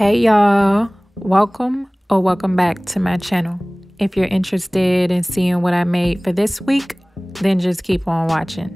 Hey y'all, welcome or welcome back to my channel. If you're interested in seeing what I made for this week, then just keep on watching.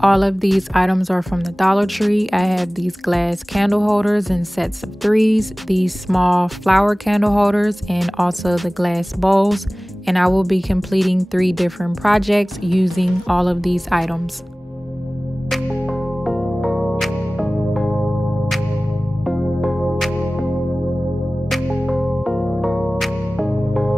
All of these items are from the Dollar Tree. I have these glass candle holders in sets of threes, these small flower candle holders, and also the glass bowls. And I will be completing three different projects using all of these items.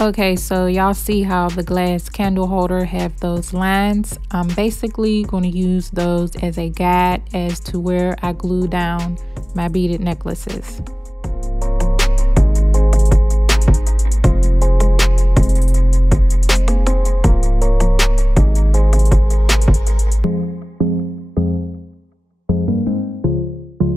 Okay, so y'all see how the glass candle holder have those lines. I'm basically going to use those as a guide as to where I glue down my beaded necklaces.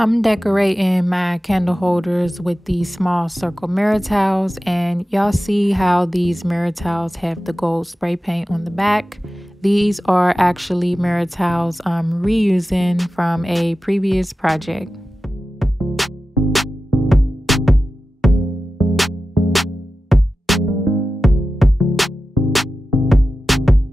I'm decorating my candle holders with these small circle mirror tiles and y'all see how these mirror tiles have the gold spray paint on the back. These are actually mirror tiles I'm reusing from a previous project.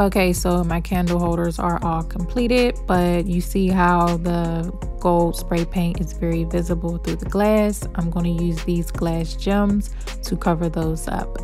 Okay, so my candle holders are all completed, but you see how the gold spray paint is very visible through the glass. I'm going to use these glass gems to cover those up.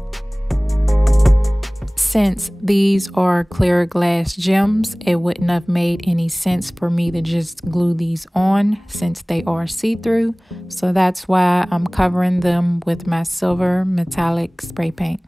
Since these are clear glass gems, it wouldn't have made any sense for me to just glue these on since they are see-through. So that's why I'm covering them with my silver metallic spray paint.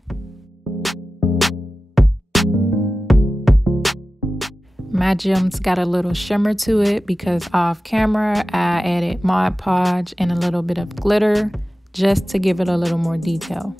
My gems got a little shimmer to it because off camera I added Mod Podge and a little bit of glitter just to give it a little more detail.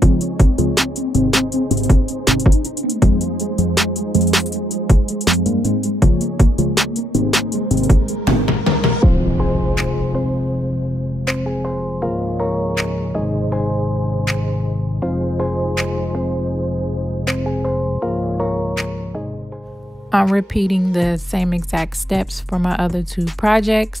I'm repeating the same exact steps for my other two projects.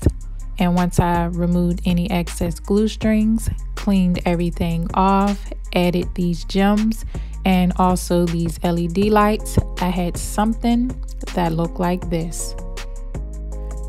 And once I removed any excess glue strings, cleaned everything off, added these gems, and also these LED lights, I had something that looked like this.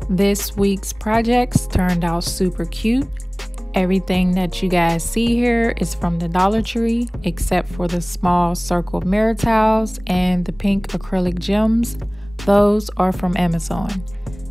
This week's projects turned out super cute. Everything that you guys see here is from the Dollar Tree, except for the small circle mirror tiles and the pink acrylic gems. Those are from Amazon.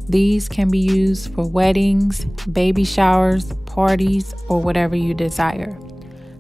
These can be used for weddings, baby showers, parties, or whatever you desire.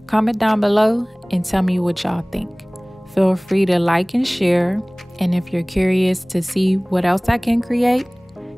Comment down below and tell me what y'all think. Feel free to like and share. And if you're curious to see what else I can create,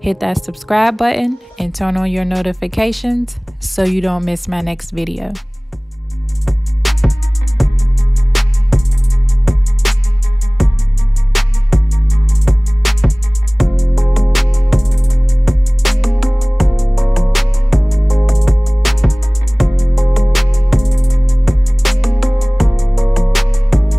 hit that subscribe button and turn on your notifications so you don't miss my next video.